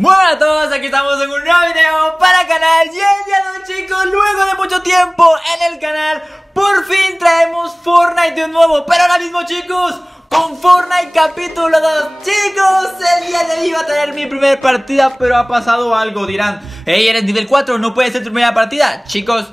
Buenas a todos, aquí estamos en un nuevo video para el canal. Y el día de hoy chicos, luego de mucho tiempo en el canal Por fin traemos Fortnite de nuevo. Pero ahora mismo chicos, con Fortnite capítulo 2 Chicos, el día de hoy iba a tener mi primera partida Pero ha pasado algo, dirán. Hey, eres nivel 4, no puede ser tu primera partida. Chicos,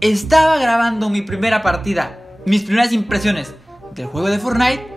estaba grabando mi primera partida Mis primeras impresiones del juego de Fortnite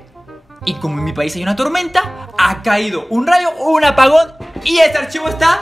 y como en mi país hay una tormenta, ha caído un rayo un apagón y este archivo está...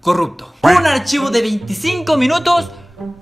Corrupto. Un archivo de 25 minutos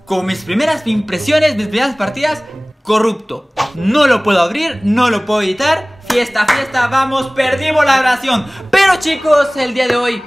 con mis primeras impresiones, mis primeras partidas, corrupto. No lo puedo abrir, no lo puedo editar. Fiesta, fiesta, vamos, perdimos la oración. Pero chicos, el día de hoy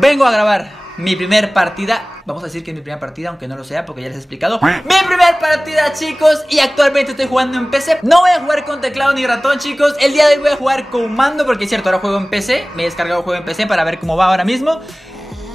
vengo a grabar mi primer partida. Vamos a decir que es mi primera partida, aunque no lo sea porque ya les he explicado. Mi primera partida chicos y actualmente estoy jugando en PC No voy a jugar con teclado ni ratón chicos. El día de hoy voy a jugar con mando porque es cierto, ahora juego en PC Me he descargado el juego en PC para ver cómo va ahora mismo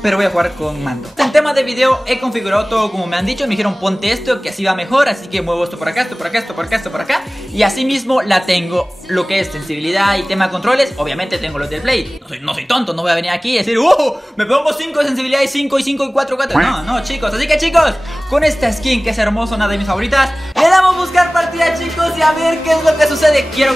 pero voy a jugar con mando. En tema de video he configurado todo como me han dicho, me dijeron ponte esto que así va mejor, así que muevo esto por acá, esto por acá, esto por acá, esto por acá y así mismo la tengo lo que es sensibilidad y tema de controles, obviamente tengo los del Play. No soy, tonto, no voy a venir aquí y decir, ¡uh! Me pongo 5 de sensibilidad y 5 y 5 y 4 4. No, no, chicos. Así que chicos, con esta skin que es hermosa, una de mis favoritas, le damos buscar partida, chicos, y a ver qué es lo que sucede. Quiero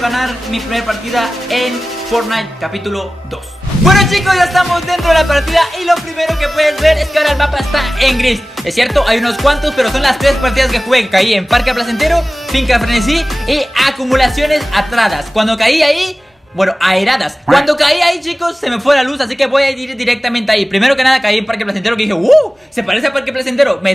ganar mi primera partida en Fortnite capítulo 2. Bueno chicos, ya estamos dentro de la partida y lo primero que puedes ver es que ahora el mapa está en gris. Es cierto, hay unos cuantos, pero son las tres partidas que jugué. Caí en Parque Placentero, Finca Frenesí y Acumulaciones Atradas. Cuando caí ahí bueno, aeradas Cuando caí ahí, chicos, se me fue la luz Así que voy a ir directamente ahí. Primero que nada caí en Parque Placentero Que dije, ¡uh! Se parece a Parque Placentero Me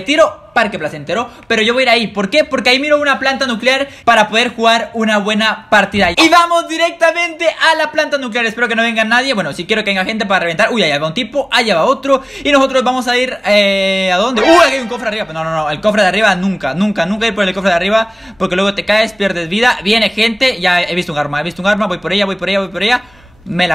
tiro Parque Placentero Pero yo voy a ir ahí ¿Por qué? Porque ahí miro una planta nuclear Para poder jugar una buena partida Y vamos directamente a la planta nuclear Espero que no venga nadie Bueno, si quiero que venga gente para reventar Uy, allá va un tipo Allá va otro Y nosotros vamos a ir eh, ¿A dónde? ¡Uh! Aquí hay un cofre arriba No, no, no El cofre de arriba nunca Nunca, nunca ir por el cofre de arriba Porque luego te caes, pierdes vida Viene gente Ya he visto un arma He visto un arma Voy por ella, voy por ella, voy por ella me la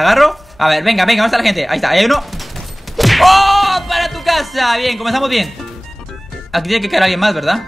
agarro A ver, venga, venga, ¿dónde está la gente? Ahí está, ahí hay uno ¡Oh! ¡Para tu casa! Bien, comenzamos bien Aquí tiene que caer alguien más, ¿verdad?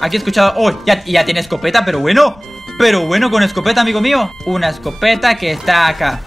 Aquí he escuchado... ¡Oh! Ya, ya tiene escopeta, pero bueno Pero bueno con escopeta, amigo mío. Una escopeta que está acá.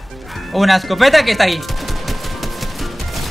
Una escopeta que está aquí.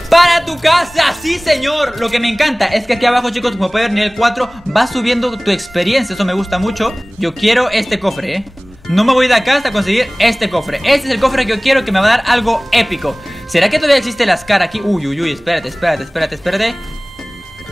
Para tu casa, sí señor. Lo que me encanta es que aquí abajo chicos Como pueden ver nivel 4 va subiendo tu experiencia. Eso me gusta mucho. Yo quiero este cofre, eh no me voy de acá hasta conseguir este cofre. Este es el cofre que yo quiero que me va a dar algo épico. ¿Será que todavía existe la Scar aquí? Uy, uy, uy, espérate, espérate, espérate, espérate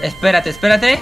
Espérate, espérate.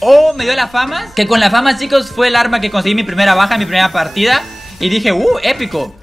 Oh, me dio la fama. Que con la fama, chicos, fue el arma que conseguí mi primera baja, mi primera partida. Y dije, uh, épico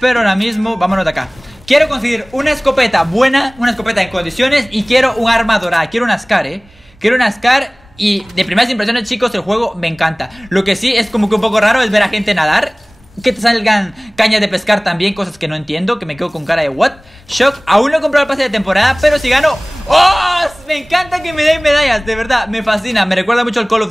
Pero ahora mismo, vámonos de acá. Quiero conseguir una escopeta buena, una escopeta en condiciones Y quiero un arma dorada, quiero una Scar, eh Quiero una Scar y de primeras impresiones, chicos, el juego me encanta. Lo que sí es como que un poco raro es ver a gente nadar. Que te salgan cañas de pescar también, cosas que no entiendo, que me quedo con cara de what. Shock, aún no he comprado el pase de temporada, pero si gano... ¡Oh! Me encanta que me den medallas, de verdad, me fascina. Me recuerda mucho al Call of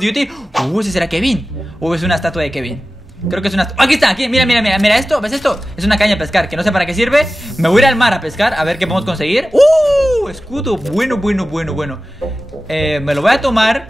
Duty. Uh, ese será Kevin. Uh, es una estatua de Kevin. Creo que es una... Aquí está, aquí, mira, mira, mira, mira esto, ¿ves esto? Es una caña de pescar, que no sé para qué sirve Me voy a ir al mar a pescar, a ver qué podemos conseguir ¡Uh! Escudo, bueno, bueno, bueno, bueno eh, Me lo voy a tomar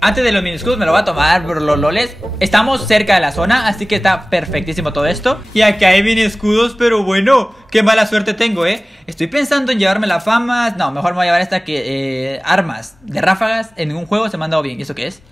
antes de los escudos me lo voy a tomar por los loles Estamos cerca de la zona, así que está perfectísimo todo esto Y aquí hay escudos, pero bueno Qué mala suerte tengo, eh Estoy pensando en llevarme la fama No, mejor me voy a llevar esta que eh, Armas de ráfagas en ningún juego se me han dado bien ¿Y eso qué es?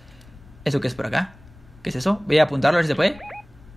¿Eso qué es por acá? ¿Qué es eso? Voy a apuntarlo a ver si se puede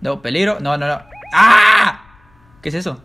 No, peligro, no, no, no ¡Ah! ¿Qué es eso?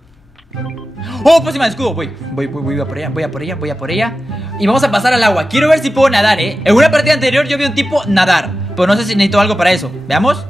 ¡Oh, próxima escudo! Voy, voy, voy, voy a por ella, voy a por ella, voy a por ella Y vamos a pasar al agua Quiero ver si puedo nadar, ¿eh? En una partida anterior yo vi un tipo nadar Pero no sé si necesito algo para eso ¿Veamos?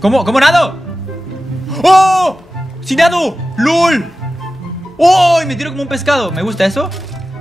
¿Cómo? ¿Cómo nado? ¡Oh! ¡Sí nado! ¡Lol! ¡Oh! Y me tiro como un pescado ¿Me gusta eso?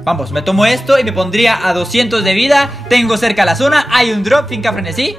Vamos, me tomo esto y me pondría a 200 de vida Tengo cerca la zona Hay un drop, finca frenesí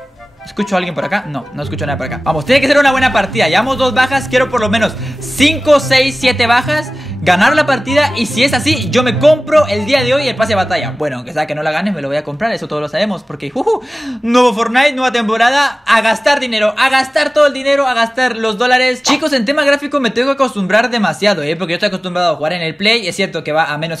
¿Escucho a alguien por acá? No, no escucho nada por acá. Vamos, tiene que ser una buena partida. Llevamos dos bajas, quiero por lo menos 5, 6, 7 bajas ganar la partida y si es así, yo me compro el día de hoy el pase de batalla. Bueno, aunque sea que no la gane, me lo voy a comprar, eso todos lo sabemos, porque uh, nuevo Fortnite, nueva temporada, a gastar dinero, a gastar todo el dinero, a gastar los dólares. Chicos, en tema gráfico me tengo que acostumbrar demasiado, ¿eh? porque yo estoy acostumbrado a jugar en el Play, es cierto que va a menos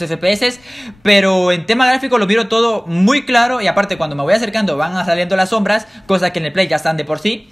FPS, pero en tema gráfico lo miro todo muy claro y aparte cuando me voy acercando van saliendo las sombras, cosas que en el Play ya están de por sí.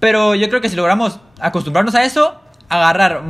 Pero yo creo que si logramos acostumbrarnos a eso, agarrar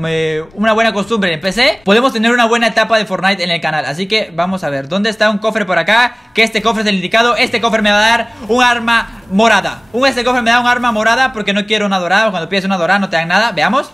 una buena costumbre en PC, podemos tener una buena etapa de Fortnite en el canal. Así que vamos a ver, ¿dónde está un cofre por acá? Que este cofre es el indicado. Este cofre me va a dar un arma morada. Un este cofre me da un arma morada porque no quiero una dorada. Cuando pides una dorada no te dan nada. Veamos.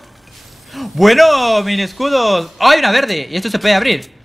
Bueno, mini escudos. ¡Hay una verde! Y esto se puede abrir.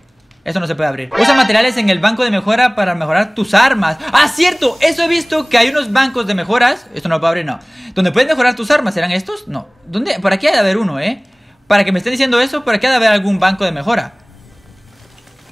Esto no se puede abrir. Usa materiales en el banco de mejora para mejorar tus armas. ¡Ah, cierto! Eso he visto que hay unos bancos de mejoras. Esto no lo puedo abrir, no. Donde puedes mejorar tus armas. ¿Serán estos? No. ¿Dónde? Por aquí hay de haber uno, ¿eh? Para que me estén diciendo eso, por aquí hay de haber algún banco de mejora.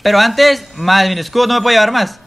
Pero antes, madre mía, escudo no me puedo llevar más.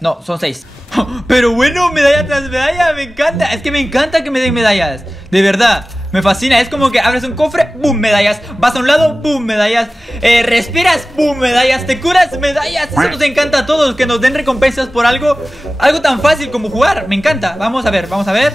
No, son seis. Pero bueno, medalla tras medalla, me encanta. Es que me encanta que me den medallas. De verdad. Me fascina, es como que abres un cofre, boom, medallas. Vas a un lado, boom, medallas. Eh, Respiras, boom, medallas. Te curas, medallas. Eso nos encanta a todos, que nos den recompensas por algo Algo tan fácil como jugar, me encanta. Vamos a ver, vamos a ver.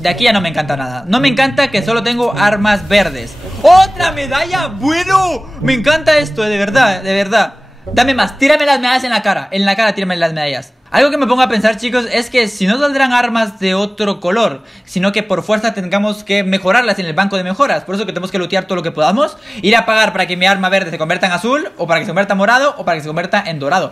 De aquí ya no me encanta nada. No me encanta que solo tengo armas verdes. ¡Otra medalla! ¡Bueno! Me encanta esto, de verdad, de verdad. Dame más, tírame las medallas en la cara. En la cara tírame las medallas algo que me pongo a pensar chicos es que si no saldrán armas de otro color, sino que por fuerza tengamos que mejorarlas en el banco de mejoras, por eso que tenemos que lootear todo lo que podamos, ir a pagar para que mi arma verde se convierta en azul, o para que se convierta en morado, o para que se convierta en dorado.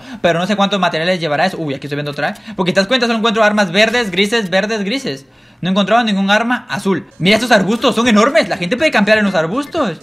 Pero no sé cuántos materiales llevará eso. Uy, aquí estoy viendo otra vez. Porque te das cuenta, solo encuentro armas verdes, grises, verdes, grises. No he encontrado ningún arma azul. Mira estos arbustos, son enormes. La gente puede campear en los arbustos.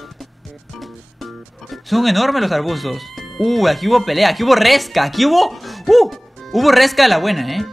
Son enormes los arbustos. Uh, aquí hubo pelea, aquí hubo resca, aquí hubo... Uh, Hubo resca de la buena, ¿eh?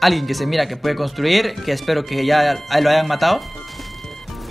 Alguien que se mira que puede construir, que espero que ya lo hayan matado.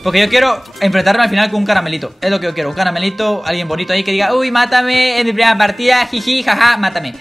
Porque yo quiero enfrentarme al final con un caramelito. Es lo que yo quiero, un caramelito, alguien bonito ahí que diga, uy, mátame en mi primera partida, jiji, jaja, mátame.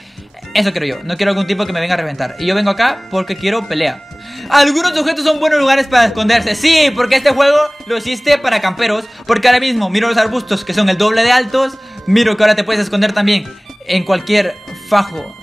Eso quiero yo, no quiero algún tipo que me venga a reventar. Y yo vengo acá porque quiero pelea. Algunos objetos son buenos lugares para esconderse. Sí, porque este juego lo hiciste para camperos. Porque ahora mismo miro los arbustos que son el doble de altos. Miro que ahora te puedes esconder también en cualquier fajo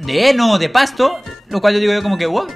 de heno, de pasto, lo cual yo digo yo como que, wow.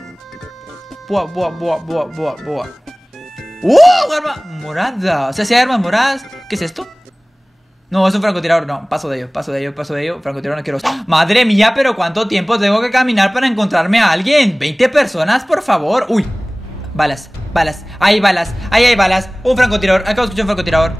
Buah, buah, buah, buah, buah, buah. ¡Uh! Arma morada. O sea, si hay armas moradas. ¿Qué es esto? No, es un francotirador. No, paso de ello, paso de ello, paso de ello. Francotirador no quiero. Madre mía, pero ¿cuánto tiempo tengo que caminar para encontrarme a alguien? 20 personas, por favor. Uy. Balas, balas. Hay balas, ahí hay balas. Un francotirador. Acabo de escuchar un francotirador.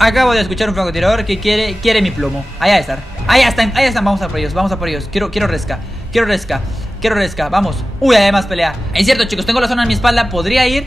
Acabo de escuchar un francotirador que quiere, quiere mi plomo. Allá están. Ahí están, ahí están. Vamos a por ellos, vamos a por ellos. Quiero, quiero resca. Quiero resca. Quiero resca. Vamos. Uy, además pelea. Es cierto, chicos, tengo la zona en mi espalda. Podría ir.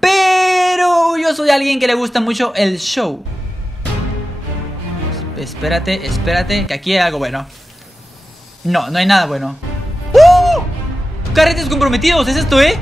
Pero yo soy alguien que le gusta mucho el show. Espérate, espérate. Que aquí hay algo bueno. No, no hay nada bueno. ¡Uh! Carretes comprometidos, ¿es esto, eh?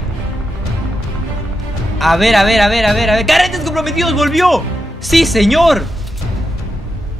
A ver, a ver, a ver, a ver, a ver. ¡Carretes comprometidos! ¡Volvió! ¡Sí, señor!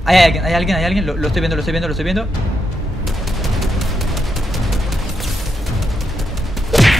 Hay alguien, hay alguien, hay alguien. Lo, estoy viendo, lo estoy viendo, lo estoy viendo.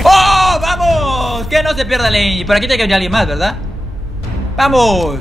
¡Oh! ¡Vamos! Que no se pierda lane. Por aquí tiene que venir alguien más, ¿verdad? ¡Vamos!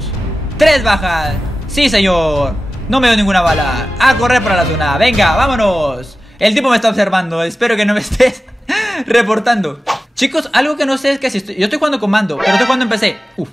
¡Tres bajas! ¡Sí, señor! No me veo ninguna bala. A correr para la zona. Venga, vámonos. El tipo me está observando. Espero que no me estés reportando. Chicos, algo que no sé es que si estoy... Yo estoy jugando con mando, pero estoy jugando en PC. Uf,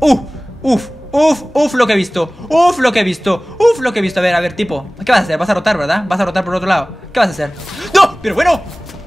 uf, uf. Uf, uf lo que he visto Uf lo que he visto Uf lo que he visto A ver, a ver, tipo ¿Qué vas a hacer? Vas a rotar, ¿verdad? Vas a rotar por otro lado ¿Qué vas a hacer? ¡No! ¡Pero bueno!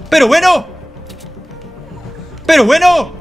¡Pero bueno! ¡Pero bueno!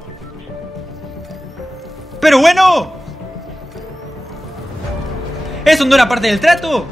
¡Pero bueno! ¡Eso no era parte del trato!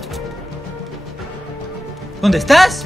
¿Dónde estás?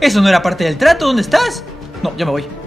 Eso no era parte del trato, ¿dónde estás? No, yo me voy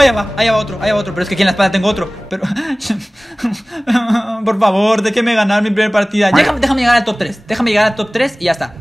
allá va, allá va otro, allá va otro. Pero es que aquí en la espada tengo otro. Pero. Por favor, déjeme ganar mi primera partida. Déjame, déjame llegar al top 3. Déjame llegar al top 3 y ya está.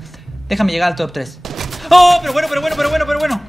Déjame llegar al top 3. ¡Oh! Pero bueno, pero bueno, pero bueno, pero bueno.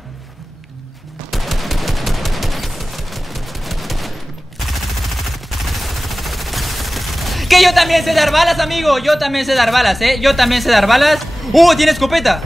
Que yo también sé dar balas, amigo. Yo también sé dar balas, eh. Yo también sé dar balas. ¡Uh! Tiene escopeta.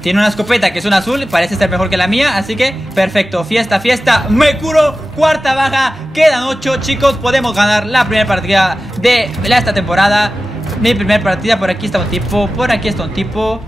Tiene una escopeta que es un azul, parece ser mejor que la mía, así que perfecto, fiesta, fiesta, me curo, cuarta baja, quedan ocho chicos, podemos ganar la primera partida de esta temporada. Mi primera partida, por aquí está un tipo, por aquí está un tipo.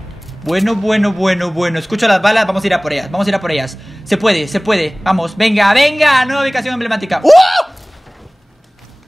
Bueno, bueno, bueno, bueno, escucho las balas, vamos a ir a por ellas, vamos a ir a por ellas. Se puede, se puede, vamos, venga, venga, nueva ubicación emblemática. ¡Uh!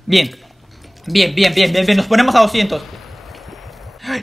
Bien, bien, bien, bien, bien, bien, nos ponemos a 200.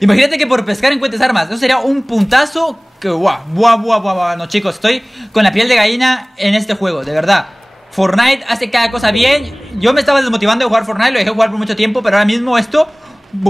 Imagínate que por pescar encuentres armas, eso sería un puntazo que guau, guau, guau, guau, No, chicos, estoy con la piel de gallina en este juego, de verdad. Fortnite hace cada cosa bien. Yo me estaba desmotivando de jugar Fortnite, lo dejé jugar por mucho tiempo, pero ahora mismo esto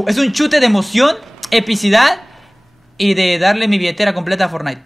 es un chute de emoción, epicidad y de darle mi billetera completa a Fortnite.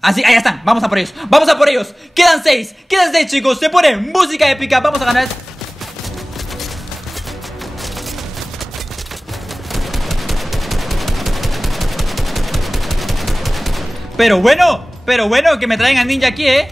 Así, ahí están, vamos a por ellos, vamos a por ellos. Quedan seis, quedan seis chicos, se pone música épica, vamos a ganar. Pero bueno, pero bueno, que me traen a ninja aquí, ¿eh?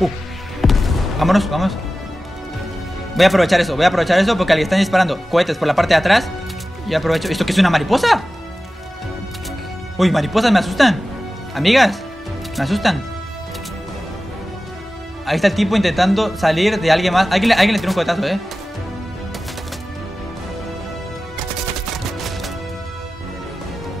Uh. Vámonos, vamos. Voy a aprovechar eso, voy a aprovechar eso porque le están disparando cohetes por la parte de atrás. Y aprovecho. ¿Esto qué es una mariposa? Uy, mariposas me asustan. Amigas, me asustan. Ahí está el tipo intentando salir de alguien más. Alguien, alguien le tiró un cohetazo, eh.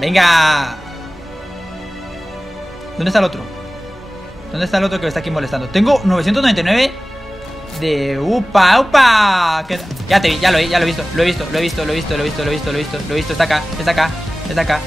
¡Venga! ¿Dónde está el otro? ¿Dónde está el otro que me está aquí molestando? Tengo 999 de... ¡Upa, upa! Ya te vi, ya lo, ya he visto Lo he visto, lo he visto, lo he visto, lo he visto, lo he visto, lo he visto Lo he visto, está acá, está acá, está acá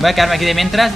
Voy a quedarme aquí de mientras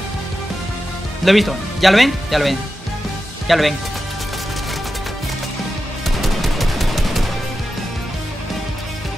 Lo he visto, ¿ya lo ven? Ya lo ven Ya lo ven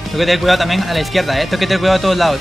Tengo que tener cuidado también a la izquierda, eh Tengo que tener cuidado a todos lados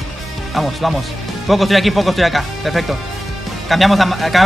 Vamos, vamos poco estoy aquí, poco estoy acá. Perfecto. Cambiamos,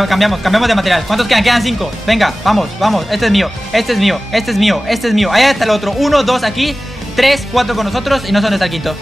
cambiamos, cambiamos de material. ¿Cuántos quedan? Quedan cinco. Venga, vamos, vamos. Este es mío, este es mío, este es mío, este es mío. Ahí está el otro. Uno, dos aquí. Tres, cuatro con nosotros. Y no son está el quinto.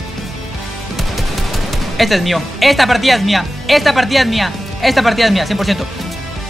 Este es mío. Esta partida es mía. Esta partida es mía. Esta partida es mía, 100%.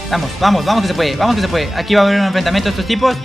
Vamos, vamos, vamos que se puede. Vamos que se puede. Aquí va a haber un enfrentamiento de estos tipos.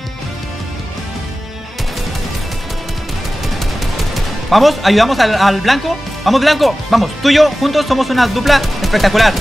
Vamos, ayudamos al, blanco. Vamos, blanco. Vamos, tú y yo juntos somos una dupla espectacular.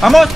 ¡Vamos!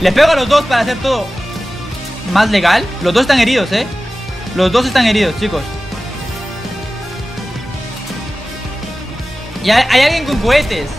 Les pego a los dos para hacer todo más legal. Los dos están heridos, ¿eh? Los dos están heridos, chicos. Y hay, alguien con cohetes.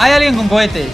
Hay alguien con cohetes.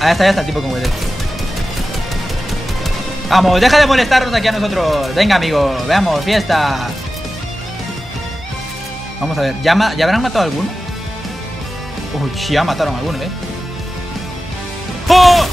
Ahí está, ya está el tipo con cohetes. Vamos, deja de molestarnos aquí a nosotros. Venga, amigo, veamos, fiesta. Vamos a ver, ¿ya, ¿ya habrán matado a alguno? Uy, ya mataron a alguno, ¿eh? ¡Oh!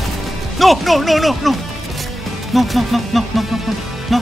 ¡No, no, no, no, no! No, no, no, no, no, no, no, no.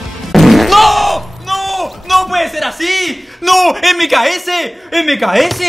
¡No! ¡No puede ser así! ¡No! ¡MKS! ¡MKS!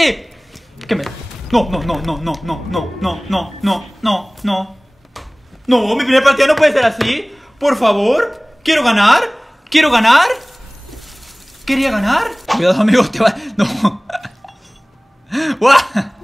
¿Qué me.? No, no, no, no, no, no, no, no, no, no, no, no. No, mi primera partida no puede ser así. Por favor. Quiero ganar. Quiero ganar. Quería ganar. Cuidado, amigo. Te va... No.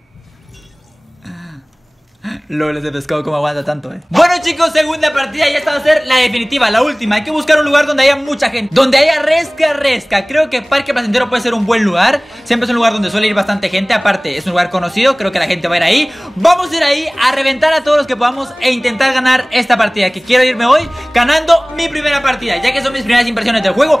Lol, ese pescado como aguanta tanto, eh Bueno chicos, segunda partida Ya esta va a ser la definitiva, la última Hay que buscar un lugar donde haya mucha gente Donde haya resca, resca Creo que Parque Placentero puede ser un buen lugar Siempre es un lugar donde suele ir bastante gente Aparte, es un lugar conocido Creo que la gente va a ir ahí Vamos a ir ahí a reventar a todos los que podamos E intentar ganar esta partida Que quiero irme hoy ganando mi primera partida Ya que son mis primeras impresiones del juego.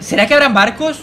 ¿Será que habrán barcos?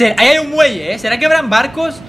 Ahí hay un muelle, ¿eh? ¿Será que habrán barcos?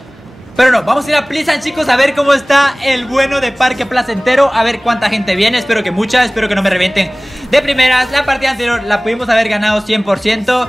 Pero no, vamos a ir a Plisan, chicos, a ver cómo está el bueno de Parque Placentero. A ver cuánta gente viene. Espero que mucha, espero que no me revienten de primeras. La partida anterior la pudimos haber ganado 100%.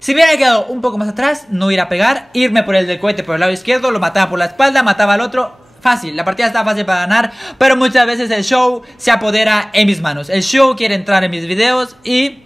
Si hubiera quedado un poco más atrás, no ir a pegar, irme por el del cohete por el lado izquierdo, lo mataba por la espalda, mataba al otro. Fácil, la partida está fácil para ganar, pero muchas veces el show se apodera en mis manos. El show quiere entrar en mis videos y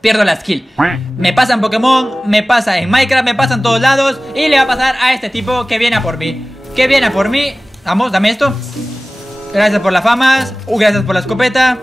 pierdo la skill. Me pasa en Pokémon, me pasa en Minecraft, me pasa en todos lados y le va a pasar a este tipo que viene a por mí. Que viene por mí. Vamos, dame esto. Gracias por las famas. Uh, gracias por la escopeta.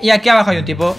Y aquí abajo hay un tipo.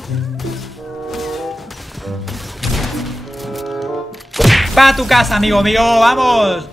Para tu casa, amigo mío, vamos.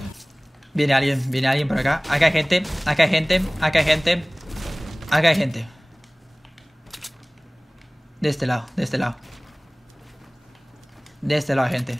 Viene alguien, viene alguien por acá. Acá hay gente, acá hay gente, acá hay gente. Acá hay gente. De este lado, de este lado. De este lado, gente.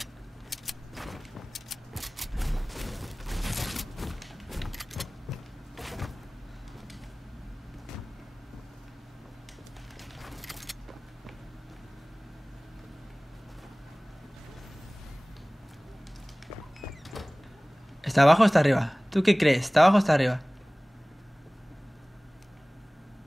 ¿Está abajo o está arriba? ¿Tú qué crees? ¿Está abajo o está arriba?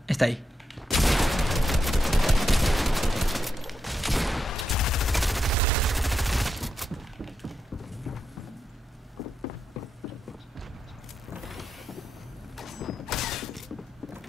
Está ahí.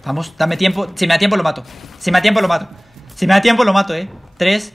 Vamos, dame tiempo. Si me da tiempo, lo mato. Si me da tiempo, lo mato. Si me da tiempo, lo mato, eh. 3,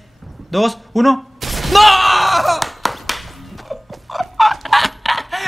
2, 1. ¡No!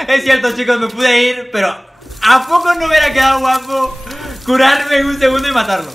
Es cierto, chicos, me pude ir, pero ¿a poco no hubiera quedado guapo curarme en un segundo y matarlo?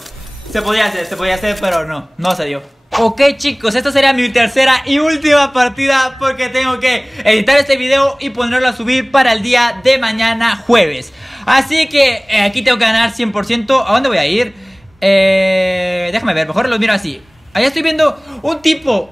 Se podía hacer, se podía hacer, pero no, no se dio. Ok chicos, esta sería mi tercera y última partida porque tengo que editar este video y ponerlo a subir para el día de mañana jueves. Así que eh, aquí tengo que ganar 100%. ¿A dónde voy a ir? Eh, déjame ver, mejor lo miro así. Allá estoy viendo un tipo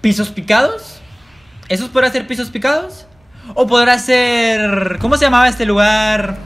pisos picados. ¿Esos podrá ser pisos picados? ¿O podrá ser... ¿Cómo se llamaba este lugar?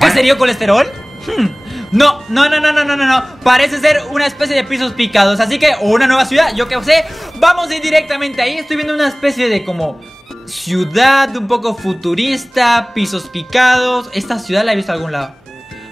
¿Caserío colesterol? Hmm. No, no, no, no, no, no, no, Parece ser una especie de pisos picados Así que, o una nueva ciudad, yo que sé Vamos a ir directamente ahí Estoy viendo una especie de como ciudad un poco futurista Pisos picados Esta ciudad la he visto a algún lado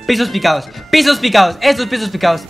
Pisos picados, pisos picados, estos pisos picados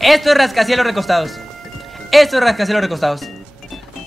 Estos rascacielos recostados Estos rascacielos recostados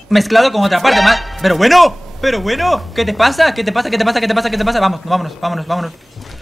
Mezclado con otra parte más Pero bueno, pero bueno ¿Qué te pasa? ¿Qué te pasa? ¿Qué te pasa? ¿Qué te pasa? ¿Qué te pasa? Vamos, vámonos, vámonos, vámonos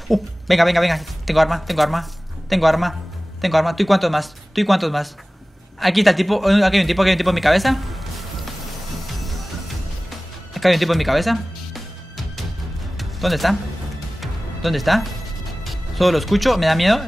uh, Venga, venga, venga Tengo arma, tengo arma tengo arma. Tengo arma. ¿Tú y cuántos más? ¿Tú y cuántos más? Aquí está el tipo. Aquí hay un tipo, aquí hay un tipo en mi cabeza. Acá hay un tipo en mi cabeza. ¿Dónde está? ¿Dónde está? Solo lo escucho, me da miedo.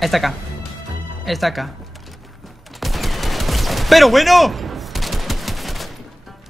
Está acá. Está acá. Pero bueno.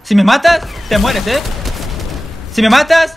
Si me matas, te mueres, ¿eh? Si me matas,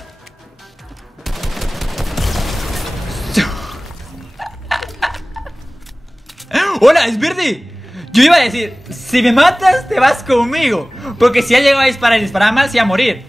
¡Hola, es verde! Yo iba a decir, si me matas, te vas conmigo. Porque si ha llegado a disparar y disparar mal, se a morir.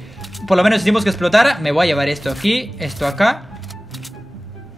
Por lo menos hicimos que explotara. Me voy a llevar esto aquí, esto acá.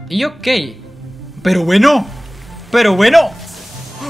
Y ok. Pero bueno. Pero bueno.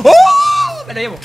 ¡Oh! Me lo llevo.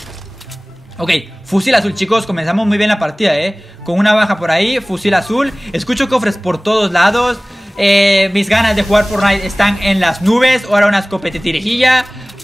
Ok, fusil azul, chicos. Comenzamos muy bien la partida, ¿eh? Con una baja por ahí, fusil azul. Escucho cofres por todos lados. Eh, mis ganas de jugar Fortnite están en las nubes. Ahora una escopeta.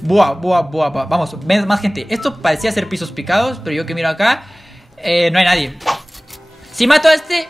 Buah, buah, buah, buah. Vamos, más gente. Esto parecía ser pisos picados, pero yo que miro acá, eh, no hay nadie. Si mato a este,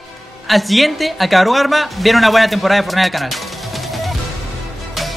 al siguiente, al cabrón arma, viene una buena temporada de Fortnite al canal.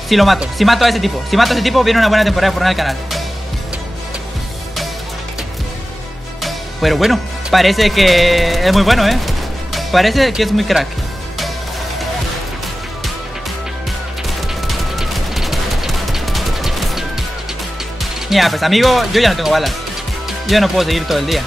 Si lo mato, si mato a ese tipo, si mato a ese tipo, viene una buena temporada de Fortnite al canal. Pero bueno, parece que es muy bueno, ¿eh? Parece que es muy crack. Pues amigo, yo ya no tengo balas. Yo no puedo seguir todo el día.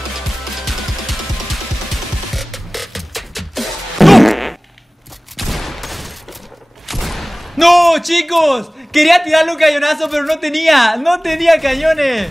¡No! chicos! Quería tirarle un cañonazo, pero no tenía. No tenía cañones.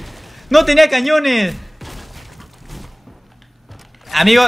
No tenía cañones. Amigo.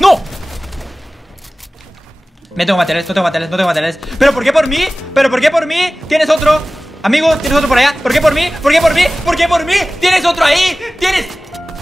¡No! Me tengo materiales, no tengo materiales, no tengo materiales. ¿Pero por qué por mí? ¿Pero por qué por mí? ¿Tienes otro? Amigo, ¿tienes otro por allá? ¿Por qué por mí? ¿Por qué por mí? ¿Por qué por mí? ¿Tienes otro ahí? ¿Tienes...?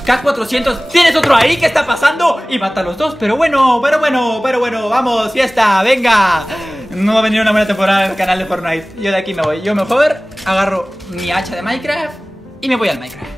K400, ¿tienes otro ahí? ¿Qué está pasando? Y mata a los dos, pero bueno, pero bueno, pero bueno Vamos, fiesta, venga No va a venir una buena temporada en el canal de Fortnite Yo de aquí me voy, yo mejor agarro mi hacha de Minecraft Y me voy al Minecraft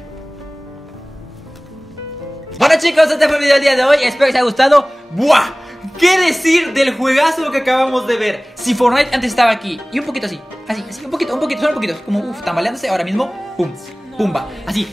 Bueno chicos, este fue el video del día de hoy Espero que os haya gustado ¡Buah! ¿Qué decir del juegazo que acabamos de ver? Si Fortnite antes estaba aquí Y un poquito así, así, así, un poquito, un poquito, solo un poquito Como, uff, tambaleándose ahora mismo Pum, pumba, así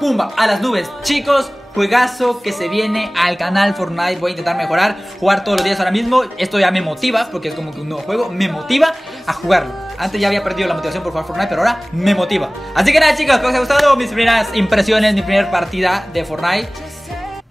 Pumba, a las nubes. Chicos, juegazo que se viene al canal Fortnite Voy a intentar mejorar, jugar todos los días ahora mismo Esto ya me motiva, porque es como que un nuevo juego Me motiva a jugarlo. Antes ya había perdido la motivación por jugar Fortnite Pero ahora me motiva. Así que nada chicos, espero que os haya gustado Mis primeras impresiones, mi primera partida de Fortnite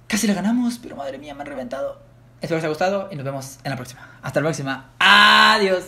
Casi la ganamos, pero madre mía, me han reventado. Espero que os haya gustado y nos vemos en la próxima. Hasta la próxima. Adiós.